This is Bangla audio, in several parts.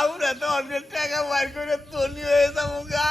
আমরা তো টাকা করে হয়ে গা।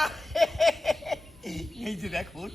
এই যে দেখুন,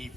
এই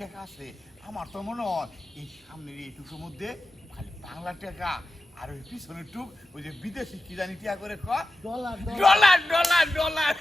টাকা আছে, আমার তো মনে হয় এই সামনের এইটুকুর মধ্যে খালি বাংলা টাকা। আর ওই পিছনের টুক ওই যে বিদেশি কি জানি টিয়া করে ডলার ডলার। ডলার ডলার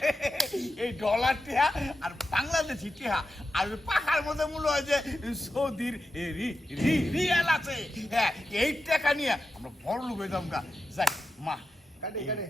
এই ডলার টিহা আর বাংলাদেশি টিহা আর ওই পাখার মধ্যে মনে হয় যে সৌদির রি- রি- রিয়াল আছে। হ্যাঁ এই টাকা নিয়ে আমরা বড় লোক হয়ে যাব গা যাই মা কাটি কাটি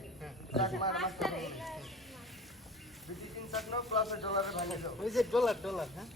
ডলারে ভাঙে ওই যে ডলার ডলার হ্যাঁ।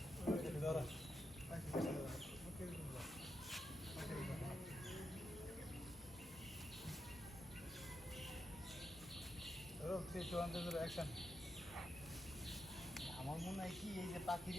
আমার মনে হয় কি এই যে পাখির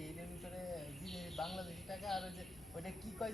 এইটার ভিতরে বিদেশি বাংলাদেশি টাকা আর ওই যে ওইটা কি কয়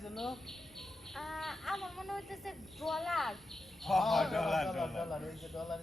আহ, আমার মনে হইতেছে dollar. Dollar dollar dollar. Dollar. ওই যে ডলার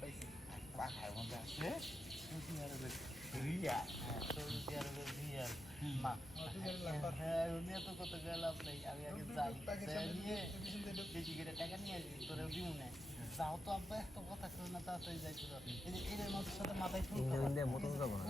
পাইছি। পাখার মধ্যে আছে? সৌদি আরবের। রিয়াল সৌদি আরবের রিয়াল মা হ্যাঁ উনি তো কত গেলাম নাই। আমি আগে যাই যাই নিয়ে বেশি করে টাকা নিয়ে আসি তোরে দিও না। যাও তো আব্বা এত কথা কেউ না তাড়াতাড়ি যাইতে দাও এই যে এর সাথে মাথায় ফুল ইন্ডিয়া মতন যাব না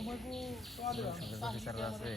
অফিসাররা আছে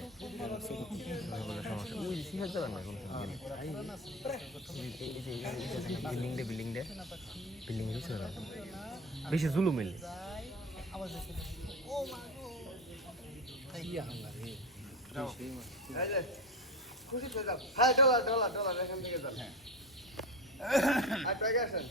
বলে সমস্যা ওই যাবেন না কোনো এই যে building day building day building কিছু না বেশি জুলুম এলে আওয়াজ আসছে ও মা গো কি আল্লাহ রে এই যে খুশি হয়ে যাও হ্যাঁ ডলার ডলার ডলার এখান থেকে যান আর টাকা আসেন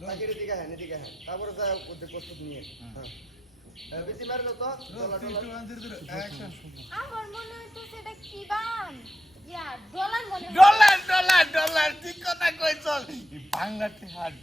পাখির এদিকে হ্যাঁ এদিকে হ্যাঁ তারপরে যা ওদের প্রস্তুত নিয়ে। হ্যাঁ। হ্যাঁ, বেশি মারলো তো? ডলার ডলার আমার মনে হইতেছে সেটা কি বান? ডলার ডলার ডলার ডলার ঠিক কথা কইছ বাংলাতে টিহা